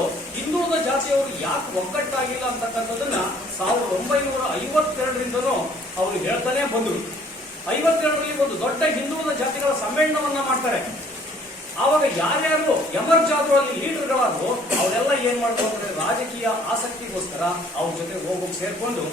ಹಿಂದುಳಿದ ಜಾತಿಯವರು ಯಾಕೆ ಒಗ್ಗಟ್ಟಾಗಿಲ್ಲ ಅಂತಕ್ಕಂಥದ್ದನ್ನ ಸಾವಿರದ ಒಂಬೈನೂರ ಐವತ್ತೆರಡರಿಂದನೂ ಅವರು ಹೇಳ್ತಾನೆ ಬಂದರು. ಐವತ್ತೆರಡರಲ್ಲಿ ಒಂದು ದೊಡ್ಡ ಹಿಂದುಳಿದ ಜಾತಿಗಳ ಸಮ್ಮೇಳನವನ್ನ ಮಾಡ್ತಾರೆ. ಆವಾಗ ಯಾರ್ಯಾರು ಎಮರ್ಜ್ ಆದ್ರು ಅಲ್ಲಿ ಲೀಡರ್ಗಳಾದ್ರು ಅವರೆಲ್ಲ ಏನ್ ಮಾಡ್ತಾರೆ ಅಂದ್ರೆ ರಾಜಕೀಯ ಆಸಕ್ತಿಗೋಸ್ಕರ ಅವ್ರ ಜೊತೆ ಹೋಗೋಕೆ ಸೇರ್ಕೊಂಡು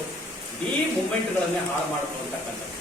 ಈ ಮೂವ್ಮೆಂಟ್ಗಳನ್ನೇ ಹಾಳು ಮಾಡಿದ್ರು ಅಂತಕ್ಕಂಥದ್ದು.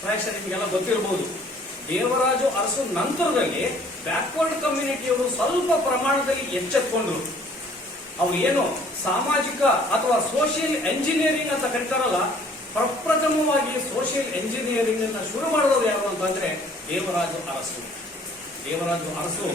ಪ್ರಾಯಶಃ ನಿಮಗೆಲ್ಲ ಗೊತ್ತಿರಬಹುದು ದೇವರಾಜು ಅರಸು ನಂತರದಲ್ಲಿ ಬ್ಯಾಕ್ವರ್ಡ್ ಕಮ್ಯುನಿಟಿಯವರು ಸ್ವಲ್ಪ ಪ್ರಮಾಣದಲ್ಲಿ ಎಚ್ಚೆತ್ಕೊಂಡ್ರು. ಅವ್ರು ಏನು ಸಾಮಾಜಿಕ ಅಥವಾ ಸೋಷಿಯಲ್ ಎಂಜಿನಿಯರಿಂಗ್ ಅಂತ ಕರೀತಾರಲ್ಲ, ಪ್ರಪ್ರಥಮವಾಗಿ ಸೋಷಿಯಲ್ ಎಂಜಿನಿಯರಿಂಗ್ ಅನ್ನ ಶುರು ಮಾಡಿದವರು ಯಾರು ಅಂತಂದ್ರೆ ದೇವರಾಜು ಅರಸು. ದೇವರಾಜು ಅರಸು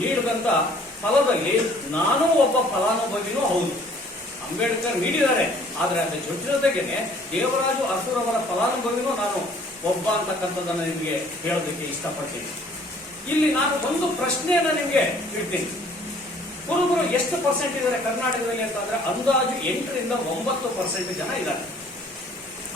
ನೀಡಿದಂತ ಫಲದಲ್ಲಿ ನಾನು ಒಬ್ಬ ಫಲಾನುಭವಿನೂ ಹೌದು. ಅಂಬೇಡ್ಕರ್ ನೀಡಿದ್ದಾರೆ. ಆದ್ರೆ ಅದರ ಜೊತೆ ದೇವರಾಜು ಅರಸುರವರ ಫಲಾನುಭವಿನೂ ನಾನು ಒಬ್ಬ ಅಂತಕ್ಕಂಥದ್ದನ್ನು ನಿಮಗೆ ಹೇಳೋದಕ್ಕೆ ಇಷ್ಟಪಡ್ತೀನಿ. ಇಲ್ಲಿ ನಾನು ಒಂದು ಪ್ರಶ್ನೆಯನ್ನ ನಿಮಗೆ ಇಡ್ತೀನಿ. ಕುರುಬರು ಎಷ್ಟು ಪರ್ಸೆಂಟ್ ಇದ್ದಾರೆ ಕರ್ನಾಟಕದಲ್ಲಿ ಅಂತಂದ್ರೆ ಅಂದಾಜು ಎಂಟರಿಂದ ಒಂಬತ್ತು ಪರ್ಸೆಂಟ್ ಜನ ಇದ್ದಾರೆ.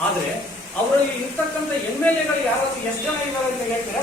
ಆದ್ರೆ ಅವರಲ್ಲಿ ಇರ್ತಕ್ಕಂಥ ಎಂ ಎಲ್ ಎಗಳು ಯಾರಾದ್ರೂ ಎಷ್ಟು ಜನ ಇದ್ದಾರೆ ಅಂತ ಹೇಳ್ತೀರಾ?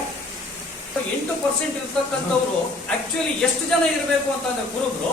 ಎಂಟು ಪರ್ಸೆಂಟ್ ಇರ್ತಕ್ಕಂಥವ್ರು ಆಕ್ಚುಲಿ ಎಷ್ಟು ಜನ ಇರಬೇಕು ಅಂತಂದ್ರೆ ಕುರುಬರು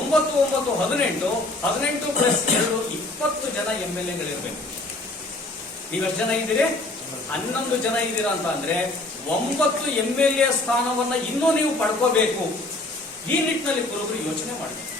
ಒಂಬತ್ತು ಒಂಬತ್ತು, ಹದಿನೆಂಟು ಹದಿನೆಂಟು ಪ್ಲಸ್ ಎರಡು, ಇಪ್ಪತ್ತು ಜನ ಎಂ ಎಲ್ ಎಗಳಿರ್ಬೇಕು ನೀವೆಷ್ಟು ಜನ ಇದ್ದೀರಿ? ಹನ್ನೊಂದು ಜನ ಇದ್ದೀರಾ ಅಂತ ಅಂದ್ರೆ ಒಂಬತ್ತು ಎಂ ಎಲ್ ಎ ಸ್ಥಾನವನ್ನ ಇನ್ನೂ ನೀವು ಪಡ್ಕೋಬೇಕು. ಈ ನಿಟ್ಟಿನಲ್ಲಿ ಕುರುಬರು ಯೋಚನೆ ಮಾಡಿದ್ದಾರೆ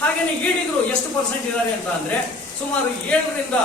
ಹಾಗೇನೆ ಈಡಿಗರು ಎಷ್ಟು ಪರ್ಸೆಂಟ್ ಇದ್ದಾರೆ ಅಂತ ಅಂದ್ರೆ ಸುಮಾರು ಏಳರಿಂದ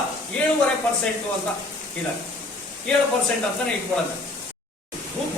ಏಳುವರೆ ಪರ್ಸೆಂಟ್ ಅಂತ ಇದ್ದಾರೆ. ಏಳು ಪರ್ಸೆಂಟ್ ಅಂತಾನೆ ಇಟ್ಕೊಳ್ಳೋದು. ರೂಪ,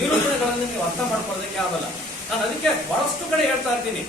ನಿರೂಪಣೆಗಳನ್ನು ನೀವು ಅರ್ಥ ಮಾಡ್ಕೊಳ್ಳೋದಕ್ಕೆ ಆಗಲ್ಲ. ನಾನು ಅದಕ್ಕೆ ಬಹಳಷ್ಟು ಕಡೆ ಹೇಳ್ತಾ ಇರ್ತೀನಿ.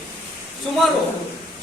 ಸುಮಾರು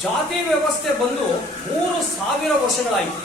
ಜಾತಿ ವ್ಯವಸ್ಥೆ ಬಂದು ಮೂರು ಸಾವಿರ ವರ್ಷಗಳಾಯಿತು.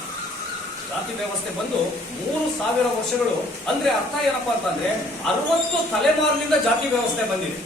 ಜಾತಿ ವ್ಯವಸ್ಥೆ ಬಂದು ಮೂರು ಸಾವಿರ ವರ್ಷಗಳು. ಅಂದ್ರೆ ಅರ್ಥ ಏನಪ್ಪಾ ಅಂತಂದ್ರೆ ಅರವತ್ತು ತಲೆಮಾರಿನಿಂದ ಜಾತಿ ವ್ಯವಸ್ಥೆ ಬಂದಿದೆ.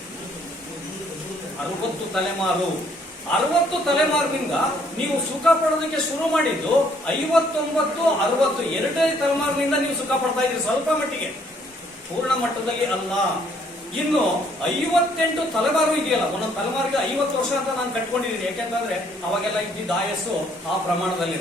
ಅರವತ್ತು ತಲೆಮಾರು. ಅರವತ್ತು ತಲೆಮಾರಿನಿಂದ ನೀವು ಸುಖ ಪಡೋದಕ್ಕೆ ಶುರು ಮಾಡಿದ್ದು ಐವತ್ತೊಂಬತ್ತು, ಅರವತ್ತು ಎರಡನೇ ತಲೆಮಾರಿನಿಂದ ನೀವು ಸುಖ ಪಡ್ತಾ ಇದ್ದೀರಿ ಸ್ವಲ್ಪ ಮಟ್ಟಿಗೆ. ಪೂರ್ಣ ಮಟ್ಟದಲ್ಲಿ ಅಲ್ಲ. ಇನ್ನು ಐವತ್ತೆಂಟು ತಲೆಮಾರು ಇದೆಯಲ್ಲ, ಒಂದೊಂದು ತಲೆಮಾರಿಗೆ ಐವತ್ತು ವರ್ಷ ಅಂತ ನಾನು ಕಟ್ಕೊಂಡಿದ್ದೀನಿ. ಯಾಕೆಂತಂದ್ರೆ ಅವಾಗೆಲ್ಲ ಇದ್ದಿದ್ದ ಆಯಸ್ಸು ಆ ಪ್ರಮಾಣದಲ್ಲಿ.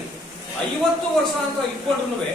ಐವತ್ತು ವರ್ಷ ಅಂತ ಇಟ್ಕೊಂಡ್ರು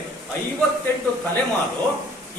ಐವತ್ತೆಂಟು ತಲೆಮಾರು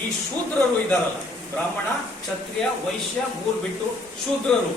ಈ ಶೂದ್ರರು ಇದಾರಲ್ಲ. ಬ್ರಾಹ್ಮಣ, ಕ್ಷತ್ರಿಯ, ವೈಶ್ಯ ಮೂರ್ ಬಿಟ್ಟು ಶೂದ್ರರು.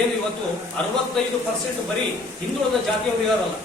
ಏನು ಇವತ್ತು ಅರವತ್ತೈದು ಪರ್ಸೆಂಟ್ ಬರೀ ಹಿಂದುಳಿದ ಜಾತಿಯವರು ಇರೋಲ್ಲ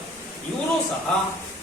ಇವರು ಸಹ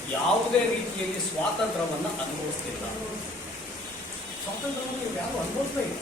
ಯಾವುದೇ ರೀತಿಯಲ್ಲಿ ಸ್ವಾತಂತ್ರ್ಯವನ್ನು ಅನುಭವಿಸ್ತಿಲ್ಲ. ಸ್ವಾತಂತ್ರ್ಯವನ್ನು ಯಾರು ಅನುಭವಿಸ್ತಾ ಇಲ್ಲ.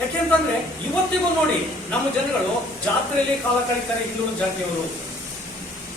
ಯಾಕೆಂತಂದ್ರೆ ಇವತ್ತಿಗೂ ನೋಡಿ ನಮ್ಮ ಜನಗಳು ಜಾತ್ರೆಯಲ್ಲಿ ಕಾಲ ಕಳೀತಾರೆ ಹಿಂದುಳಿದ ಜಾತಿಯವರು.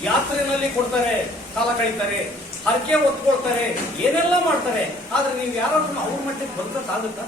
ಯಾತ್ರೆನಲ್ಲಿ ಕೊಡ್ತಾರೆ, ಕಾಲ ಕಳೀತಾರೆ, ಹರಕೆ ಒತ್ಕೊಳ್ತಾರೆ ಏನೆಲ್ಲ ಮಾಡ್ತಾರೆ. ಆದ್ರೆ ನೀವು ಯಾರಾದ್ರೂ ಅವ್ರ ಮಟ್ಟಿಗೆ ಬದುಕಕ್ಕಾಗುತ್ತಾ